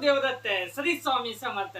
देवदत्त श्री स्वामी समर्थ.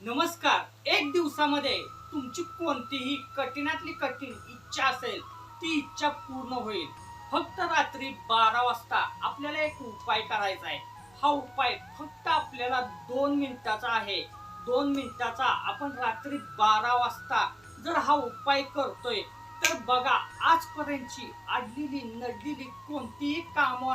नमस्कार. एक दिवसामध्ये तुमची कोणतीही कठीणातली कठीण इच्छा असेल ती इच्छा पूर्ण होईल. फक्त रात्री बारा वाजता आपल्याला एक उपाय करायचा आहे. हा उपाय फक्त आपल्याला दोन मिनिटाचा आहे. दोन मिनिटाचा आपण रात्री बारा वाजता जर हा उपाय करतोय तर बघा आजपर्यंतची आडलेली नडलेली कोणतीही कामं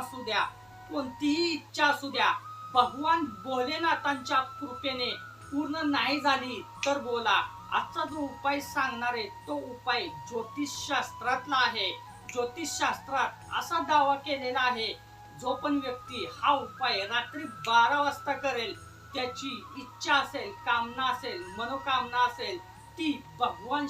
असू द्या कोणतीही इच्छा असू द्या भगवान भोलेनाथांच्या कृपेने पूर्ण नाही झाली तर बोला. आजचा जो उपाय सांगणार आहे तो उपाय ज्योतिष शास्त्रातला आहे. ज्योतिष शास्त्रात असा दावा केलेला आहे जो पण व्यक्ती हा उपाय रात्री बारा वाजता करेल त्याची इच्छा असेल कामना असेल मनोकामना असेल ती भगवान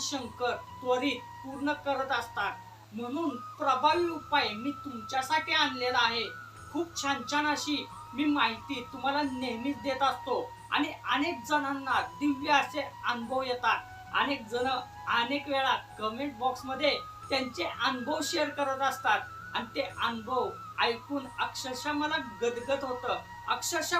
शंकर त्वरित पूर्ण करत असतात. म्हणून प्रभावी उपाय मी तुमच्यासाठी आणलेला आहे. खूप छान छान अशी मी माहिती तुम्हाला नेहमीच देत असतो. आणि अनेक जणांना दिव्य असे अनुभव येतात. अनेक जण अनेक वेळा कमेंट बॉक्समध्ये त्यांचे अनुभव शेअर करत असतात. आणि ते अनुभव ऐकून अक्षरशः मला गदगद होतं. अक्षरशः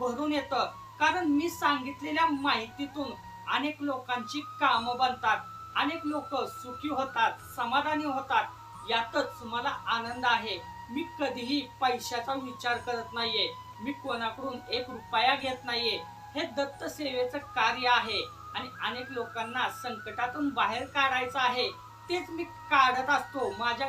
भरून येतं. कारण मी सांगितलेल्या माहितीतून अनेक लोकांची कामं बनतात. अनेक लोक सुखी होतात समाधानी होतात. यातच मला आनंद आहे. मी कधीही पैशाचा विचार करत नाहीये. मी कोणाकडून एक रुपया घेत नाहीये. हे दत्त सेवेचं कार्य आहे आणि अनेक लोकांना संकटातून बाहेर काढायचं आहे. तेच मी काढत असतो माझ्या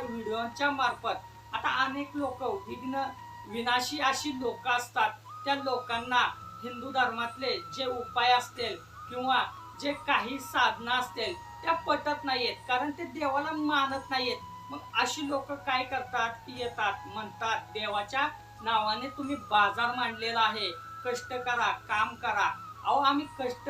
व्हिडिओच्या मार्फत. आता अनेक लोक विघ्न विनाशी अशी लोक असतात. त्या लोकांना हिंदू धर्मातले जे उपाय असतील किंवा जे काही साधना असतील त्या पटत नाहीयेत. कारण ते देवाला मानत नाहीयेत. मग अशी लोक काय करतात? येतात म्हणतात देवाच्या नावाने तुम्ही बाजार मांडलेला आहे. कष्ट करा काम करा. अहो आम्ही कष्ट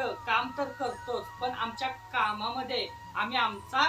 काम तर करतोच पण आमच्या कामामध्ये आम्ही आमचा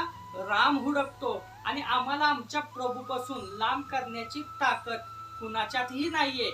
राम हुडकतो आणि आम्हाला आमच्या प्रभूपासून लांब करण्याची ताकद कुणाच्यातही नाहीये.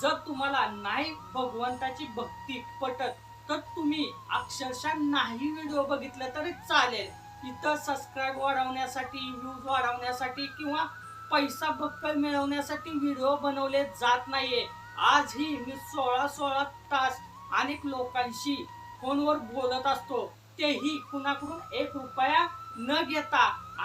जर तुम्हाला नाही भगवंताची भक्ती पटत तर तुम्ही अक्षरशः नाही व्हिडिओ बघितलं तरी चालेल. इथं सबस्क्राईब वाढवण्यासाठी व्ह्यूज वाढवण्यासाठी किंवा पैसा बक्कल मिळवण्यासाठी व्हिडिओ बनवले जात नाहीये. आजही मी सोळा सोळा तास अनेक लोकांशी फोनवर बोलत असतो. तेही कुणाकडून एक रुपया न घेता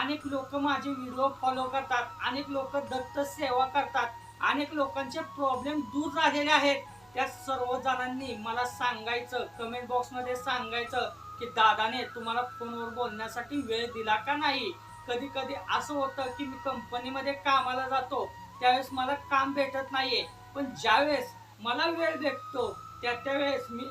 अनेक लोक माझे व्हिडिओ फॉलो करतात. अनेक लोक दत्त सेवा करतात. अनेक लोकांचे प्रॉब्लेम दूर झालेले आहेत. त्या सर्व जणांनी मला सांगायचं कमेंट बॉक्समध्ये सांगायचं की दादाने तुम्हाला फोनवर बोलण्यासाठी वेळ दिला का नाही? कधी कधी असं होतं की मी कंपनीमध्ये कामाला जातो त्यावेळेस मला काम भेटत नाहीये. पण ज्यावेळेस मला वेळ भेटतो त्या त्यावेळेस मी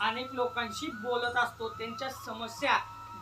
अनेक लोकांशी बोलत असतो त्यांच्या समस्या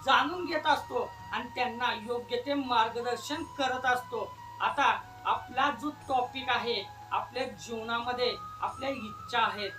जाणून घेत असतो आणि त्यांना योग्य ते मार्गदर्शन करत असतो. आता आपला जो टॉपिक आहे आपल्या जीवनामध्ये आपल्या इच्छा आहेत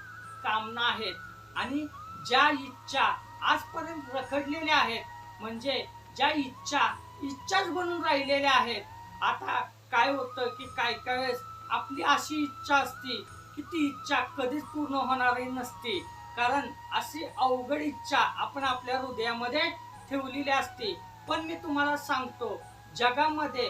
कामना आहेत आणि ज्या इच्छा आजपर्यंत रखडलेल्या आहेत म्हणजे ज्या इच्छा इच्छाच बनून राहिलेल्या आहेत. आता काय होतं की काय काय वेळेस आपली अशी इच्छा असती की ती इच्छा कधीच पूर्ण होणारी नसती. कारण अशी अवघड इच्छा आपण आपल्या हृदयामध्ये ठेवलेली असते. पण मी तुम्हाला सांगतो जगामध्ये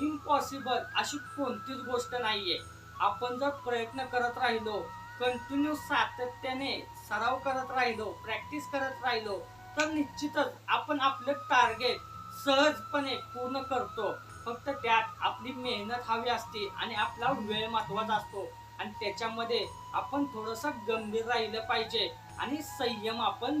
इम्पॉसिबल अशी कोणतीच गोष्ट नाहीये. आपण जर प्रयत्न करत राहिलो कंटिन्यू सातत्याने सराव करत राहिलो प्रॅक्टिस करत राहिलो तर निश्चितच आपण आपलं टार्गेट सहजपणे पूर्ण करतो. फक्त त्यात आपली मेहनत हवी असते आणि आपला वेळ महत्त्वाचा असतो. आणि त्याच्यामध्ये आपण थोडस गंभीर राहिलं पाहिजे आणि संयम आपण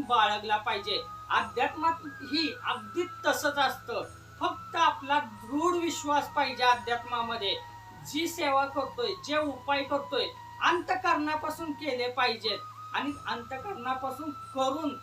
बाळगला पाहिजे. अध्यात्मात ही अगदी तसंच असतं. फक्त आपला दृढ विश्वास पाहिजे अध्यात्मामध्ये. जी सेवा करतोय जे उपाय करतोय अंतकरणापासून केले पाहिजेत. आणि अंतकरणापासून करून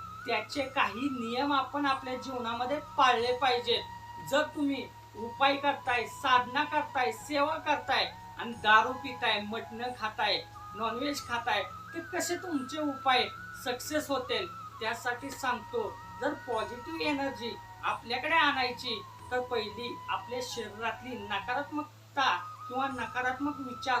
त्याचे काही नियम आपण आपल्या जीवनामध्ये पाळले पाहिजेत. जर तुम्ही उपाय करताय साधना करताय सेवा करताय आणि दारू पिताय मटण खाताय नॉनव्हेज खाताय ते कसे तुमचे उपाय सक्सेस होतील? त्यासाठी सांगतो जर पॉझिटिव्ह एनर्जी आपल्याकडे आणायची तर पहिली आपल्या शरीरातली नकारात्मकता किंवा नकारात्मक विचार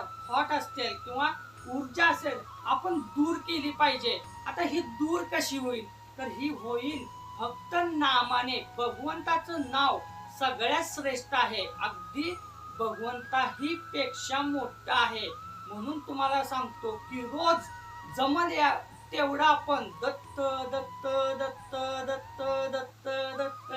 थॉट असतील किंवा ऊर्जा असेल आपण दूर केली पाहिजे. आता ही दूर कशी होईल? तर ही होईल फक्त नामाने. भगवंताचं नाव सगळ्यात श्रेष्ठ आहे. अगदी भगवंताही पेक्षा मोठं आहे. म्हणून तुम्हाला सांगतो की रोज जमल या तेवढा आपण दत्त दत्त दत्त दत्त दत्त दत्त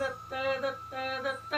दत्त दत्त दत्त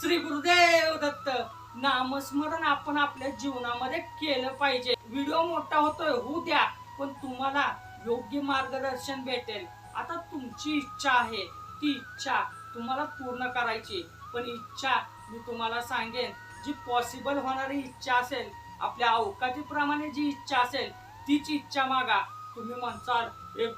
श्री गुरुदेव दत्त नामस्मरण आपण आपल्या जीवनामध्ये केलं पाहिजे. व्हिडिओ मोठा होतोय होऊ द्या पण तुम्हाला योग्य मार्गदर्शन भेटेल. आता तुमची इच्छा आहे ती इच्छा तुम्हाला पूर्ण करायची पण इच्छा मी तुम्हाला सांगेन जी पॉसिबल होणारी इच्छा असेल आपल्या अवकाशीप्रमाणे जी इच्छा असेल तीच इच्छा मागा. तुम्ही म्हणसाल एक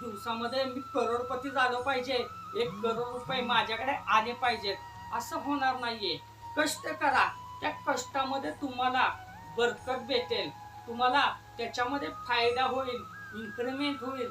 दिवसामध्ये मी करोडपती झालो पाहिजे एक करोड रुपये माझ्याकडे आले पाहिजेत. असं होणार नाहीये. कष्ट करा. त्या कष्टामध्ये तुम्हाला बरकत भेटेल. तुम्हाला त्याच्यामध्ये फायदा होईल इन्क्रीमेंट होईल.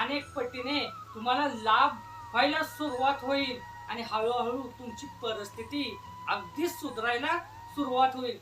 अनेक पटीने तुम्हाला लाभ व्हायला सुरुवात होईल आणि हळूहळू तुमची परिस्थिती अगदीच सुधारायला सुरुवात होईल.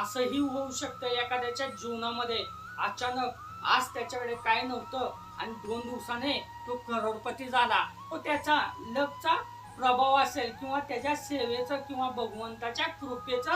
असंही होऊ शकतं एखाद्याच्या जीवनामध्ये. अचानक आज त्याच्याकडे काय नव्हतं आणि दोन दिवसाने तो करोडपती झाला. तो त्याचा लकचा प्रभाव असेल किंवा त्याच्या सेवेचं किंवा भगवंताच्या कृपेचं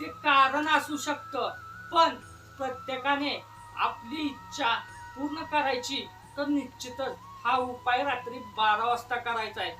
ते कारण असू शकतं. पण प्रत्येकाने आपली इच्छा पूर्ण करायची तर निश्चितच हा उपाय रात्री बारा वाजता करायचा आहे.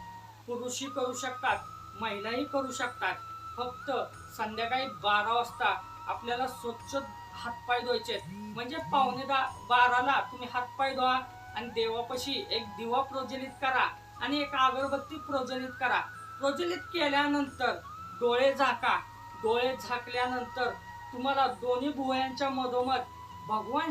पुरुषही करू शकतात महिलाही करू शकतात. फक्त संध्याकाळी बारा वाजता आपल्याला स्वच्छ हातपाय धुवायचे म्हणजे पावणे दा बाराला तुम्ही हातपाय धुवा आणि देवापाशी एक दिवा प्रज्वलित करा आणि एक अगरबत्ती प्रज्वलित करा. प्रज्वलित केल्यानंतर डोळे झाका. डोळे झाकल्यानंतर तुम्हाला दोन्ही भुवयांच्या मधोमध भगवान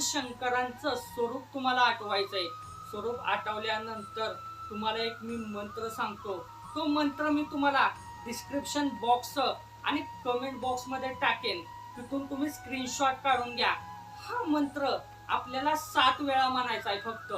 शंकरांचं स्वरूप तुम्हाला आठवायचं आहे स्वरूप आठवल्यानंतर तुम्हाला एक मी मंत्र सांगतो. तो मंत्र मी तुम्हाला डिस्क्रिप्शन बॉक्स आणि कमेंट बॉक्समध्ये टाकेन. तिथून तुम्ही स्क्रीनशॉट काढून घ्या. हा मंत्र आपल्याला सात वेळा म्हणायचा आहे फक्त.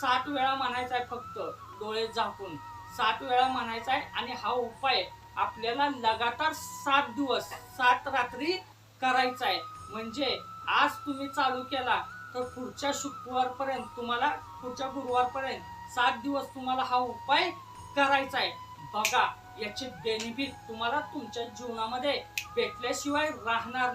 सात वेळा म्हणायचा आहे फक्त. डोळे झाकून. सात वेळा म्हणायचा आहे आणि हा उपाय आपल्याला लगातार सात दिवस सात रात्री करायचा आहे. म्हणजे आज तुम्ही चालू केला तर पुढच्या शुक्रवारपर्यंत तुम्हाला पुढच्या गुरुवारपर्यंत सात दिवस तुम्हाला हा उपाय करायचा आहे. बघा याचे बेनिफिट तुम्हाला तुमच्या जीवनामध्ये भेटल्याशिवाय राहणार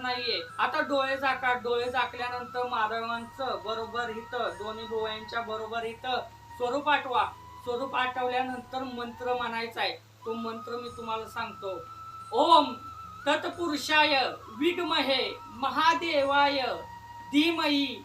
नाहीये. आता डोळे झाका डोळे झाकल्यानंतर माधवांचं बरोबर इथं दोन्ही गोव्यांच्या बरोबर इथं स्वरूप आठवा. स्वरूप आठवल्यानंतर मंत्र म्हणायचा आहे. तो मंत्र मी तुम्हाला सांगतो. ओम तत्पुरुषाय विद्महे महादेवाय धीमही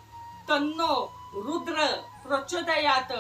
तन्नो रुद्र प्रचोदयात.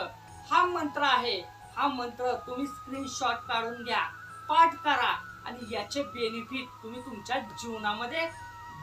हा मंत्र आहे. हा मंत्र तुम्ही स्क्रीनशॉट काढून घ्या पाठ करा आणि याचे बेनिफिट तुम्ही तुमच्या जीवनामध्ये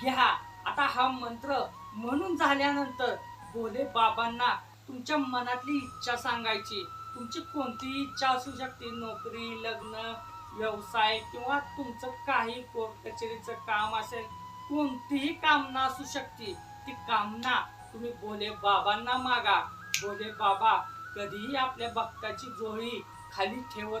घ्या. आता हा मंत्र म्हणून झाल्यानंतर भोले बाबांना तुमच्या मनातली इच्छा सांगायची. तुमची कोणतीही इच्छा असू शकते नोकरी लग्न व्यवसाय किंवा तुमचं काही कोर्ट कचेरीचं काम असेल कोणतीही कामना असू शकते. ती कामना तुम्ही भोले बाबांना मागा. भोले बाबा कधीही आपल्या भक्ताची जोळी खाली ठेवत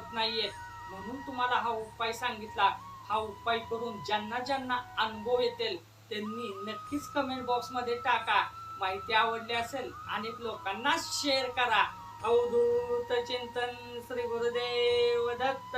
नाहीये. म्हणून तुम्हाला हा उपाय सांगितला. हा उपाय करून ज्यांना ज्यांना अनुभव येतील त्यांनी नक्कीच कमेंट बॉक्समध्ये टाका. माहिती आवडली असेल अनेक लोकांना शेअर करा. अवधूत चिंतन श्री गुरुदेव दत्त.